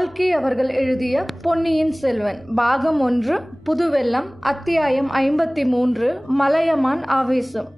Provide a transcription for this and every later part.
கல்கி அவர்கள் எழுதிய பொன்னியின் செல்வன் பாகம் ஒன்று புதுவெல்லம் அத்தியாயம் ஐம்பத்தி மூன்று மலையமான் ஆவேசம்.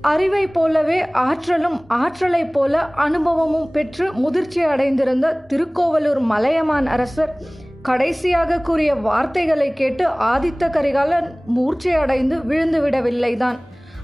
அறிவை போலவே ஆற்றலும் ஆற்றலைப் போல அனுபவமும் பெற்று முதிர்ச்சி அடைந்திருந்த திருக்கோவலூர் மலையமான் அரசர் கடைசியாக கூறிய வார்த்தைகளை கேட்டு ஆதித்த கரிகாலன் மூர்ச்சையடைந்து அடைந்து விழுந்து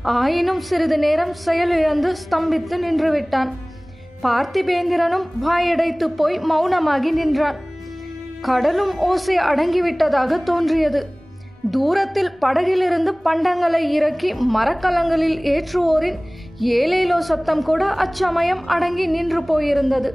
ஆயினும் சிறிது நேரம் செயலிழந்து ஸ்தம்பித்து நின்றுவிட்டான். பார்த்திபேந்திரனும் வாயடைத்து போய் மௌனமாகி நின்றான். கடலும் ஓசை அடங்கிவிட்டதாக தோன்றியது. தூரத்தில் படகிலிருந்து பண்டங்களை இறக்கி மரக்கலங்களில் ஏற்றுவோரின் ஏலேலோ சத்தம் கூட அச்சமயம் அடங்கி நின்று போயிருந்தது.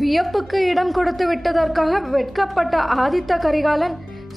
வியப்புக்கு இடம் கொடுத்து விட்டதற்காக வெட்கப்பட்ட ஆதித்த கரிகாலன்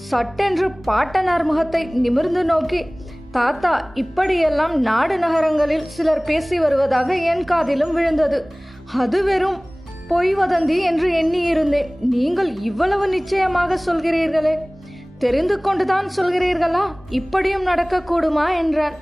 சட்டென்று பாட்டனார் முகத்தை நிமிர்ந்து நோக்கி தாத்தா இப்படியெல்லாம் நாடு நகரங்களில் சிலர் பேசி வருவதாக என் காதிலும் விழுந்தது. அது வெறும் பொய் வதந்தி என்று எண்ணியிருந்தேன். நீங்கள் இவ்வளவு நிச்சயமாக சொல்கிறீர்களே? தெரிந்து கொண்டுதான் சொல்கிறீர்களா? இப்படியும் நடக்கக்கூடுமா? என்றான்.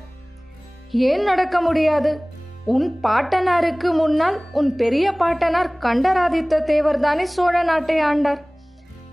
ஏன் நடக்க முடியாது? உன் பாட்டனாருக்கு முன்னால் உன் பெரிய பாட்டனார் கண்டராதித்த தேவர்தானே சோழ நாட்டை ஆண்டார்.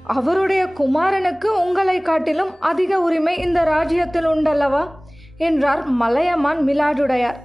அவருடைய குமாரனுக்கு உங்களை காட்டிலும் அதிக உரிமை இந்த ராஜ்யத்தில் உண்டல்லவா? என்றார் மலையமான் மிலாடுடையார்.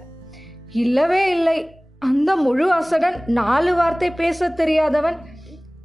இல்லவே இல்லை. அந்த முழு அசடன் நாலு வார்த்தை பேசத் தெரியாதவன்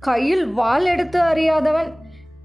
கையில் வாள் எடுத்து அறியாதவன்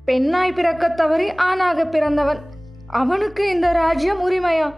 பெண்ணாய் பிறக்கத் தவறி ஆணாக பிறந்தவன். அவனுக்கு இந்த ராஜ்யம் உரிமையா?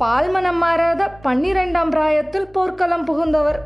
பால்மனம் மாறாத பன்னிரெண்டாம் பிராயத்தில் போர்க்களம் புகுந்தவர்.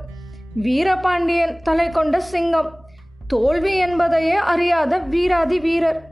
வீரபாண்டியன் தலை கொண்ட சிங்கம் தோல்வி என்பதையே அறியாத வீராதி வீரர்.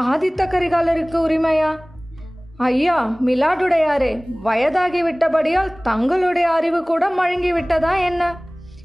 ஆதித்த கரிகாலருக்கு உரிமையா? ஐயா மிலாடுடையாரே வயதாகிவிட்டபடியால் தங்களுடைய அறிவு கூட மழுங்கிவிட்டதா என்ன?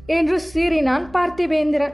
என்று சீறினான் பார்த்திபேந்திரன்.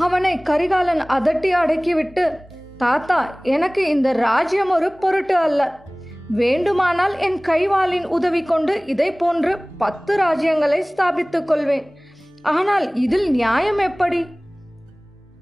அவனை கரிகாலன் அதட்டி அடக்கிவிட்டு தாத்தா எனக்கு இந்த ராஜ்யம் ஒரு பொருட்டு அல்ல. வேண்டுமானால் என் கைவாலின் உதவி கொண்டு இதை போன்று பத்து ராஜ்யங்களை ஸ்தாபித்துக் கொள்வேன். ஆனால் இதில் நியாயம் எப்படி?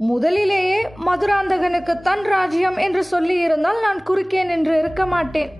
முதலிலேயே மதுராந்தகனுக்கு தன் ராஜ்யம் என்று சொல்லி இருந்தால் நான் குறுக்கே நின்று இருக்க மாட்டேன்.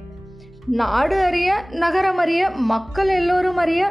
நாடு அறிய நகரம் அறிய மக்கள் எல்லோரும் அறிய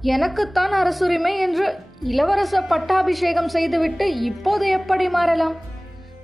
எனக்குத்தான் அரசுரிமை என்று இளவரச பட்டாபிஷேகம் செய்துவிட்டு இப்போது எப்படி மாறலாம்?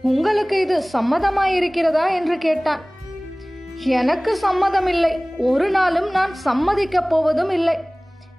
உங்களுக்கு இது சம்மதமாயிருக்கிறதா என்று கேட்டான். எனக்கு சம்மதமில்லை. ஒரு நாளும் நான் சம்மதிக்கப் போவதும் இல்லை.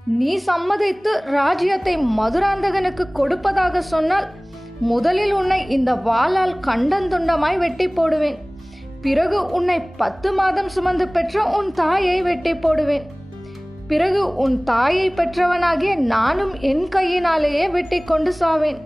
நீ சம்மதித்து ராஜ்யத்தை மதுராந்தகனுக்கு கொடுப்பதாக சொன்னால் முதலில் உன்னை இந்த வாளால் கண்டந்துண்டமாய் வெட்டி போடுவேன். பிறகு உன்னை பத்து மாதம் சுமந்து பெற்ற உன் தாயை வெட்டி போடுவேன். பிறகு உன் தாயை பெற்றவனாகிய நானும் என் கையினாலேயே வெட்டி கொண்டு சாவேன்.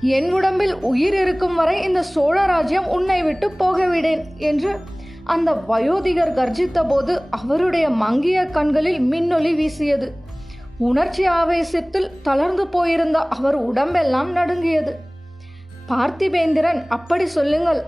என் உடம்பில் உயிர் இருக்கும் வரை இந்த சோழ ராஜ்யம் உன்னை விட்டு போகவிடேன் என்று அந்த வயோதிகர் கர்ஜித்த போது அவருடைய மங்கிய கண்களில் மின்னொளி வீசியது. உணர்ச்சி ஆவேசத்தில் தளர்ந்து போயிருந்த அவர் உடம்பெல்லாம் நடுங்கியது. பார்த்திபேந்திரன் அப்படி சொல்லுங்கள்.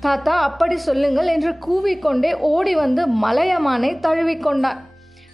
தாத்தா அப்படி சொல்லுங்கள் என்று கூவிக்கொண்டே ஓடி வந்து மலையமானை தழுவிக்கொண்டான்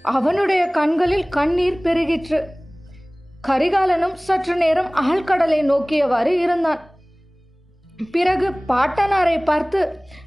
அவனுடைய கண்களில் கண்ணீர் பெருகிற்று. கரிகாலனும் சற்று நேரம் ஆழ்கடலை நோக்கியவாறு இருந்தான். பிறகு பாட்டனாரை பார்த்து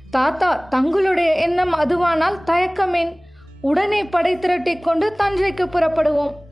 தாத்தா தங்களுடைய எண்ணம் அதுவானால் தயக்கமேன். உடனே படை திரட்டிக் கொண்டு தஞ்சைக்கு புறப்படுவோம்.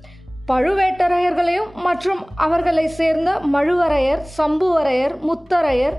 பழுவேட்டரையர்களையும் மற்றும் அவர்களை சேர்ந்த மழுவரையர் சம்புவரையர் முத்தரையர்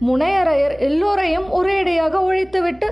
முனையரையர் எல்லோரையும் ஒரேடியாக ஒழித்துவிட்டு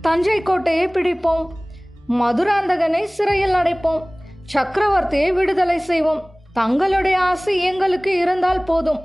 தஞ்சை கோட்டையை பிடிப்போம். மதுராந்தகனை சிறையில் அடைப்போம். சக்கரவர்த்தியை விடுதலை செய்வோம். தங்களுடைய ஆசை எங்களுக்கு இருந்தால் போதும்.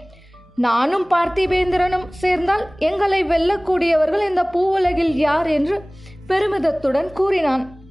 நானும் பார்த்திபேந்திரனும் சேர்ந்தால் எங்களை வெல்லக்கூடியவர்கள் இந்த பூவுலகில் யார் என்று பெருமிதத்துடன் கூறினான்.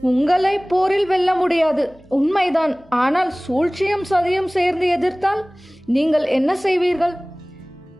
உங்களை போரில் வெல்ல முடியாது. உண்மைதான். ஆனால் சூழ்ச்சியும் சதியும் சேர்ந்து எதிர்த்தால் நீங்கள் என்ன செய்வீர்கள்?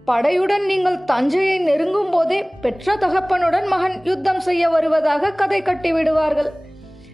படையுடன் நீங்கள் தஞ்சையை நெருங்கும் போதே பெற்ற தகப்பனுடன் மகன் யுத்தம் செய்ய வருவதாக கதை கட்டி விடுவார்கள்.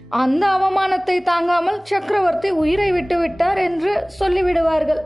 அந்த அவமானத்தை தாங்காமல் சக்கரவர்த்தி உயிரை விட்டு விட்டார் என்று சொல்லிவிடுவார்கள்.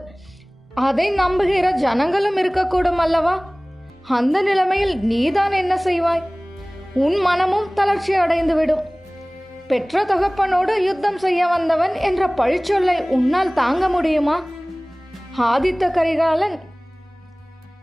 அதை நம்புகிற ஜனங்களும் இருக்கக்கூடும் அல்லவா? அந்த நிலைமையில் நீதான் என்ன செய்வாய்? உன் மனமும் தளர்ச்சி அடைந்துவிடும். பெற்ற தகப்பனோடு யுத்தம் செய்ய வந்தவன் என்ற பழிச்சொல்லை உன்னால் தாங்க முடியுமா? ஆதித்த கரிகாலன்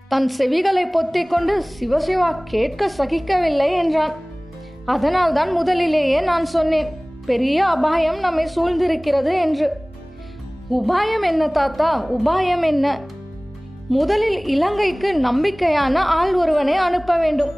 தன் செவிகளை பொத்திக் கொண்டு சிவசிவா கேட்க சகிக்கவில்லை என்றான். அதனால்தான் முதலிலேயே நான் சொன்னேன் பெரிய அபாயம் நம்மை சூழ்ந்திருக்கிறது என்று. உபாயம் என்ன தாத்தா? உபாயம் என்ன? முதலில் இலங்கைக்கு நம்பிக்கையான ஆள் ஒருவனை அனுப்ப வேண்டும்.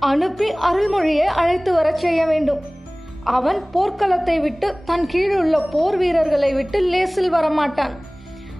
அனுப்பி அருள்மொழியை அழைத்து வரச் செய்ய வேண்டும். அவன் போர்க்களத்தை விட்டு தன் கீழுள்ள போர் வீரர்களை விட்டு லேசில் வரமாட்டான்.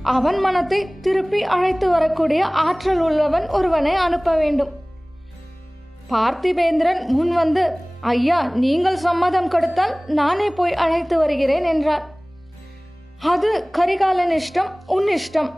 அவன் மனத்தை திருப்பி அழைத்து வரக்கூடிய ஆற்றல் உள்ளவன் ஒருவனை அனுப்ப வேண்டும். பார்த்திபேந்திரன் முன் வந்து ஐயா நீங்கள் சம்மதம் கொடுத்தால் நானே போய் அழைத்து வருகிறேன் என்றார். அது கரிகாலன் இஷ்டம் உன் இஷ்டம்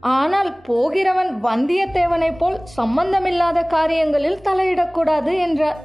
ஆனால் போகிறவன் வந்தியத்தேவனைப் போல் சம்பந்தமில்லாத காரியங்களில் தலையிடக்கூடாது என்றார்.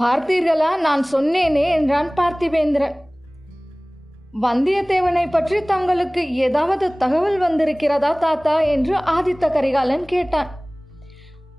பார்த்தீர்களா? நான் சொன்னேனே என்றான் பார்த்திபேந்திரன் வந்தியத்தேவனை பற்றி தங்களுக்கு ஏதாவது தகவல் வந்திருக்கிறதா தாத்தா? என்று ஆதித்த கரிகாலன் கேட்டான்.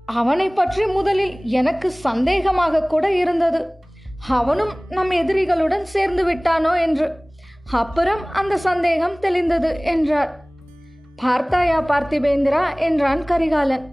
அவனை பற்றி முதலில் எனக்கு சந்தேகமாக கூட இருந்தது. அவனும் நம் எதிரிகளுடன் சேர்ந்து விட்டானோ என்று. அப்புறம் அந்த சந்தேகம் தெளிந்தது என்றார். பார்த்தாயா பார்த்திபேந்திரா என்றான் கரிகாலன்.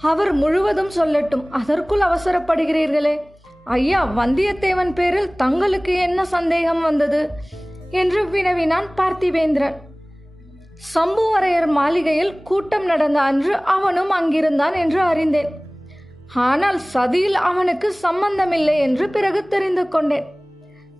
அவர் முழுவதும் சொல்லட்டும் அதற்குள் அவசரப்படுகிறீர்களே. ஐயா வந்தியத்தேவன் பேரில் தங்களுக்கு என்ன சந்தேகம் வந்தது? என்று வினவினான் பார்த்திவேந்திரன். சம்புவரையர் மாளிகையில் கூட்டம் நடந்த அன்று அவனும் அங்கிருந்தான் என்று அறிந்தேன். ஆனால் சதியில் அவனுக்கு சம்பந்தமில்லை என்று பிறகு தெரிந்து கொண்டேன்.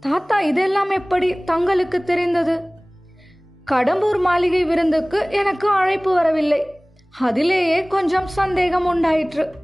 தாத்தா இதெல்லாம் எப்படி தங்களுக்கு தெரிந்தது? கடம்பூர் மாளிகை விருந்துக்கு எனக்கு அழைப்பு வரவில்லை. அதிலேயே கொஞ்சம் சந்தேகம் உண்டாயிற்று.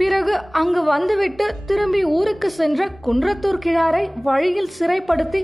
பிறகு அங்கு வந்துவிட்டு திரும்பி ஊருக்கு சென்ற குன்றத்தூர் கிழாரை வழியில் சிறைப்படுத்தி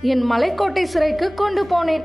என் மலைக்கோட்டை சிறைக்கு கொண்டு போனேன்.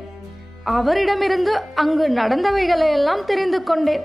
அவரிடமிருந்து அங்கு நடந்தவைகளையெல்லாம் தெரிந்து கொண்டேன்.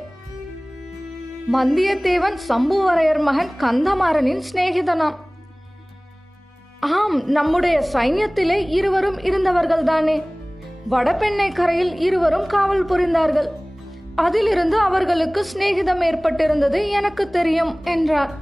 வந்தியத்தேவன் சம்புவரையர் மகன் கந்தமாறனின் சிநேகிதனாம். ஆம் நம்முடைய சைன்யத்திலே இருவரும் இருந்தவர்கள்தானே. வடபெண்ணை கரையில் இருவரும் காவல் புரிந்தார்கள். அதிலிருந்து அவர்களுக்கு சிநேகிதம் ஏற்பட்டிருந்தது எனக்கு தெரியும் என்றார்.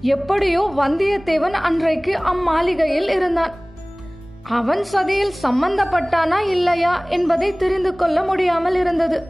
எப்படியோ வந்தியத்தேவன் அன்றைக்கு அம்மாளிகையில் இருந்தான். அவன் சதியில் சம்பந்தப்பட்டானா இல்லையா என்பதை தெரிந்து கொள்ள முடியாமல் இருந்தது.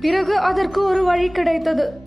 பிறகு அதற்கு ஒரு வழி கிடைத்தது.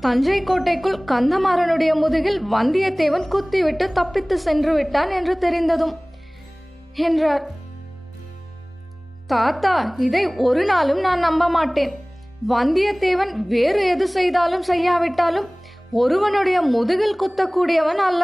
தஞ்சை கோட்டைக்குள் கந்தமாறனுடைய முதுகில் வந்தியத்தேவன் குத்திவிட்டு தப்பித்து சென்று விட்டான் என்று தெரிந்ததும் என்றார். தாத்தா இதை ஒரு நாளும் நான் நம்ப மாட்டேன் வந்தியத்தேவன் வேறு எது செய்தாலும் செய்யாவிட்டாலும் ஒருவனுடைய முதுகில் குத்தக்கூடியவன் அல்ல.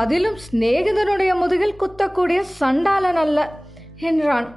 அதிலும் சிநேகிதனுடைய முதுகில் குத்தக்கூடிய சண்டாளன் அல்ல என்றான்.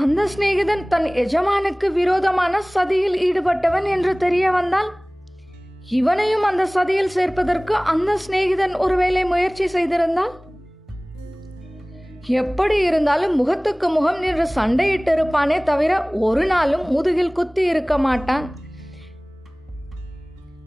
அந்த சிநேகிதன் தன் எஜமானுக்கு விரோதமான சதியில் ஈடுபட்டவன் என்று தெரிய வந்தால் இவனையும் அந்த சதியில் சேர்ப்பதற்கு அந்த சிநேகிதன் ஒருவேளை முயற்சி செய்திருந்தால்? எப்படி இருந்தாலும் முகத்துக்கு முகம் நின்று சண்டையிட்டு இருப்பானே தவிர ஒரு நாளும் முதுகில் குத்தி இருக்க மாட்டான்.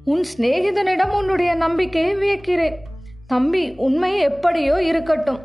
உன் சிநேகிதனிடம் உன்னுடைய நம்பிக்கையை வியக்கிறேன். தம்பி உண்மை எப்படியோ இருக்கட்டும்.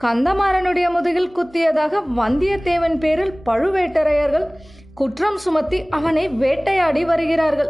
கந்தமாறனுடைய முதுகில் குத்தியதாக வந்தியத்தேவன் பேரில் பழுவேட்டரையர்கள் குற்றம் சுமத்தி அவனை வேட்டையாடி வருகிறார்கள்.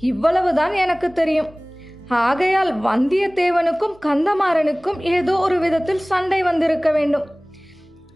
இவ்வளவுதான் எனக்கு தெரியும். ஆகையால் வந்தியத்தேவனுக்கும் கந்தமாறனுக்கும் ஏதோ ஒரு விதத்தில் சண்டை வந்திருக்க வேண்டும்.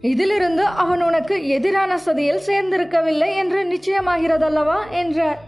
இதிலிருந்து அவன் உனக்கு எதிரான சதியில் சேர்ந்திருக்கவில்லை என்று நிச்சயமாகிறதல்லவா என்றார்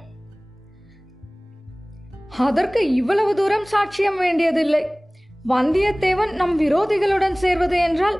அதற்கு இவ்வளவு தூரம் சாட்சியம் வேண்டியதில்லை. வந்தியத்தேவன் நம் விரோதிகளுடன் சேர்வது என்றால்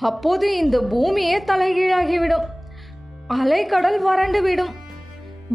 அப்போது இந்த பூமியே தலைகீழாகிவிடும். அலைக்கடல் வறண்டு விடும்.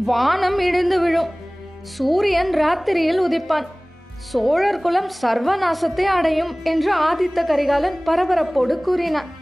வானம் இடிந்து விழும். சூரியன் ராத்திரியில் உதிப்பான். சோழர் குலம் சர்வநாசத்தை அடையும் என்று ஆதித்த கரிகாலன் பரபரப்போடு கூறினான்.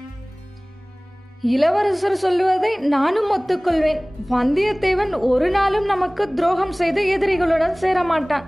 இளவரசர் சொல்லுவதை நானும் ஒத்துக்கொள்வேன். வந்தியத்தேவன் ஒரு நாளும் நமக்கு துரோகம் செய்து எதிரிகளுடன் சேரமாட்டான்.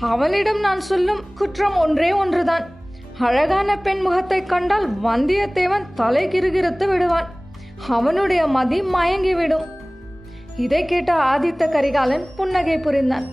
அவனிடம் நான் சொல்லும் குற்றம் ஒன்றே ஒன்றுதான். அழகான பெண் முகத்தை கண்டால் வந்தியத்தேவன் தலை கிருகிருத்து விடுவான். அவனுடைய மதி மயங்கிவிடும். இதை கேட்ட ஆதித்த கரிகாலன் புன்னகை புரிந்தான்.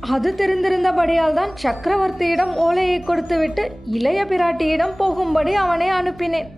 அது தெரிந்திருந்தபடியால் தான் சக்கரவர்த்தியிடம் ஓலையை கொடுத்துவிட்டு இளைய பிராட்டியிடம் போகும்படி அவனை அனுப்பினேன்.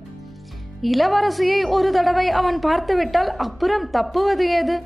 இளவரசியை ஒரு தடவை அவன் பார்த்துவிட்டால் அப்புறம் தப்புவது ஏது?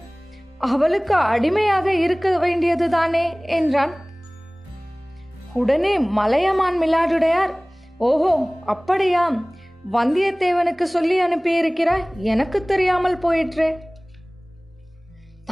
அவளுக்கு அடிமையாக இருக்க வேண்டியதுதானே என்றான். உடனே மலையமான் மிலாடுடையார் ஓஹோ அப்படியாம். வந்தியத்தேவனுக்கு சொல்லி அனுப்பியிருக்கிறாய். எனக்கு தெரியாமல் போயிற்றே.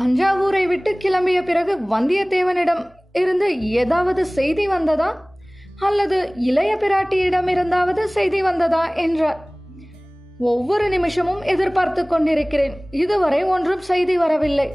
தஞ்சாவூரை விட்டு கிளம்பிய பிறகு வந்தியத்தேவனிடம் இருந்து ஏதாவது செய்தி வந்ததா? அல்லது இளைய பிராட்டியிடமிருந்தாவது செய்தி வந்ததா? என்றார். ஒவ்வொரு நிமிஷமும் எதிர்பார்த்து கொண்டிருக்கிறேன். இதுவரை ஒன்றும் செய்தி வரவில்லை.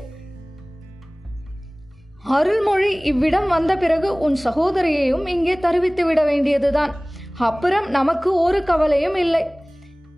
அருள்மொழி இவ்விடம் வந்த பிறகு உன் சகோதரியையும் இங்கே தருவித்து விட வேண்டியதுதான். அப்புறம் நமக்கு ஒரு கவலையும் இல்லை.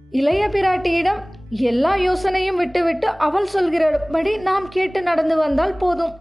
இளைய பிராட்டியிடம் எல்லா யோசனையும் விட்டுவிட்டு அவள் சொல்கிறபடி நாம் கேட்டு நடந்து வந்தால் போதும்.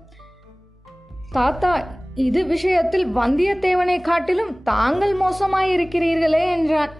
தாத்தா இது விஷயத்தில் வந்தியத்தேவனை காட்டிலும் தாங்கள் மோசமாயிருக்கிறீர்களே என்றான்.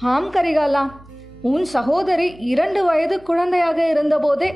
ஆம் கரிகாலா உன் சகோதரி இரண்டு வயது குழந்தையாக இருந்தபோதே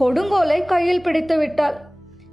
கொடுங்கோலை கையில் பிடித்து விட்டாள்.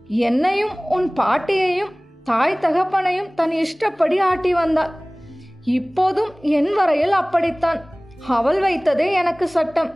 என்னையும் உன் பாட்டியையும் தாய் தகப்பனையும் தன் இஷ்டப்படி ஆட்டி வந்தாள். இப்போதும் என் வரையில் அப்படித்தான். அவள் வைத்ததே எனக்கு சட்டம்.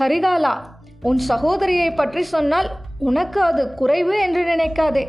கரிகாலா உன் சகோதரியை பற்றி சொன்னால் உனக்கு அது குறைவு என்று நினைக்காதே.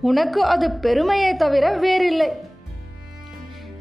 உனக்கு அது பெருமையை தவிர வேறில்லை.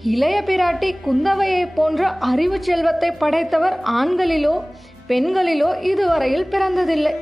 இளைய பிராட்டி குந்தவையை போன்ற அறிவு செல்வத்தை படைத்தவர் ஆண்களிலோ பெண்களிலோ இதுவரையில் பிறந்ததில்லை.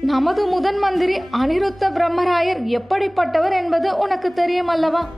நமது முதன் மந்திரி அனிருத்த பிரம்மராயர் எப்படிப்பட்டவர் என்பது உனக்கு தெரியும் அல்லவா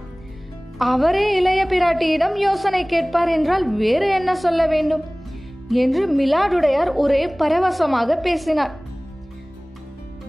அவரே இளைய பிராட்டியிடம் யோசனை கேட்பார் என்றால் வேறு என்ன சொல்ல வேண்டும்? என்று மிலாடுடையார் ஒரே பரவசமாக பேசினார்.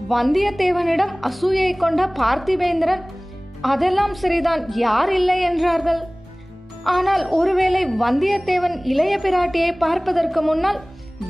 வந்தியத்தேவனிடம் அசூயை கொண்ட பார்த்திபேந்திரன் அதெல்லாம் சரிதான் யார் இல்லை? என்றார்கள். ஆனால் ஒருவேளை வந்தியத்தேவன் இளைய பிராட்டியை பார்ப்பதற்கு முன்னால்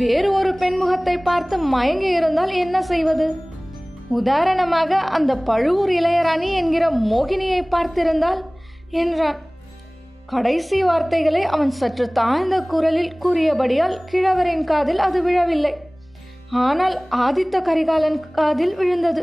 வேறு ஒரு பெண்முகத்தை பார்த்து மயங்கி இருந்தால் என்ன செய்வது? உதாரணமாக அந்த பழுவூர் இளையராணி என்கிற மோகினியை பார்த்திருந்தால் என்றான். கடைசி வார்த்தைகளை அவன் சற்று தாழ்ந்த குரலில் கூறியபடியால் கிழவரின் காதில் அது விழவில்லை. ஆனால் ஆதித்த கரிகாலன் காதில் விழுந்தது.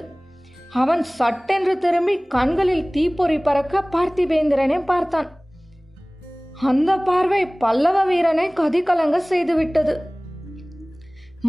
அவன் சட்டென்று திரும்பி கண்களில் தீப்பொறி பறக்க பார்த்திபேந்திரனை பார்த்தான். அந்த பார்வை பல்லவ வீரனை கதிகலங்க செய்துவிட்டது.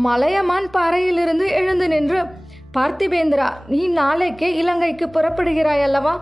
மலையமான் பாறையிலிருந்து எழுந்து நின்று பார்த்திபேந்திரா நீ நாளைக்கே இலங்கைக்கு புறப்படுகிறாய் அல்லவா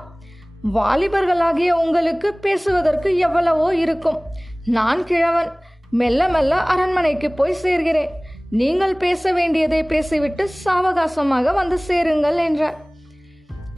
வாலிபர்களாகிய உங்களுக்கு பேசுவதற்கு எவ்வளவோ இருக்கும். நான் கிழவன் மெல்ல மெல்ல அரண்மனைக்கு போய் சேர்கிறேன். நீங்கள் பேச வேண்டியதை பேசிவிட்டு சாவகாசமாக வந்து சேருங்கள் என்றார்.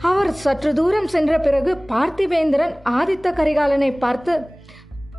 அவர் சற்று தூரம் சென்ற பிறகு பார்த்திபேந்திரன் ஆதித்த கரிகாலனை பார்த்து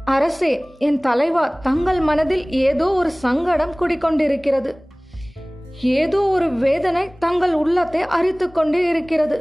அரசே என் தலைவா தங்கள் மனதில் ஏதோ ஒரு சங்கடம் குடிக்கொண்டிருக்கிறது. ஏதோ ஒரு வேதனை தங்கள் உள்ளத்தை அரித்து கொண்டே இருக்கிறது.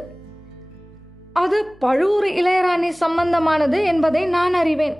அது பழுவூர் இளையராணி சம்பந்தமானது என்பதை நான் அறிவேன்.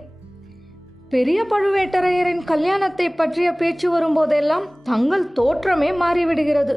பெரிய பழுவேட்டரையரின் கல்யாணத்தை பற்றிய பேச்சு வரும்போதெல்லாம் தங்கள் தோற்றமே மாறிவிடுகிறது.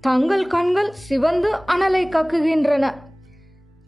தங்கள் கண்கள் சிவந்து அனலை கக்குகின்றன.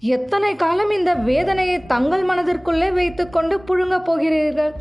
எத்தனை காலம் இந்த வேதனையை தங்கள் மனதிற்குள்ளே வைத்துக்கொண்டு புழுங்கப் போகிறீர்கள்?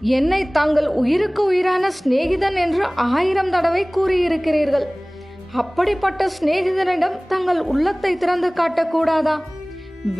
என்னை தாங்கள் உயிருக்கு உயிரான சிநேகிதன் என்று ஆயிரம் தடவை கூறியிருக்கிறீர்கள். அப்படிப்பட்ட சிநேகிதனிடம் தங்கள் உள்ளத்தை திறந்து காட்டக்கூடாதா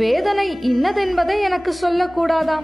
வேதனை இன்னதென்பதை எனக்கு சொல்லக்கூடாதா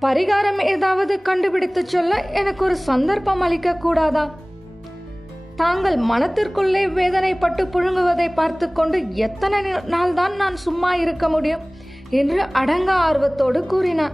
பரிகாரம் ஏதாவது கண்டுபிடித்து சொல்ல எனக்கு ஒரு சந்தர்ப்பம் அளிக்க கூடாதா? தாங்கள் மனத்திற்குள்ளே வேதனைப்பட்டு புழுங்குவதை பார்த்து கொண்டு எத்தனை நாள்தான் நான் சும்மா இருக்க முடியும் என்று அடங்க ஆர்வத்தோடு கூறினான்.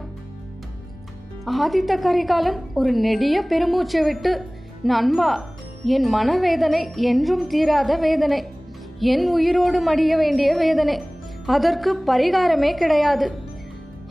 ஆதித்த கரிகாலன் ஒரு நெடிய பெருமூச்சு விட்டு நண்பா என் மனவேதனை என்றும் தீராத வேதனை. என் உயிரோடு மடிய வேண்டிய வேதனை. அதற்கு பரிகாரமே கிடையாது.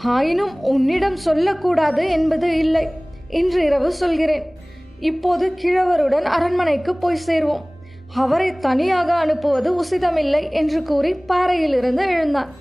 ஆயினும் உன்னிடம் சொல்லக்கூடாது என்பது இல்லை இன்று இரவு சொல்கிறேன். இப்போது கிழவருடன் அரண்மனைக்கு போய் சேர்வோம். அவரை தனியாக அனுப்புவது உசிதமில்லை என்று கூறி பாறையிலிருந்து எழுந்தான்.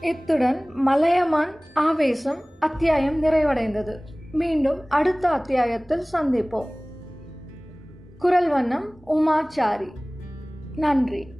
இத்துடன் மலையமான் ஆவேசம் அத்தியாயம் நிறைவடைந்தது. மீண்டும் அடுத்த அத்தியாயத்தில் சந்திப்போம். குரல் வண்ணம் உமாச்சாரி. நன்றி.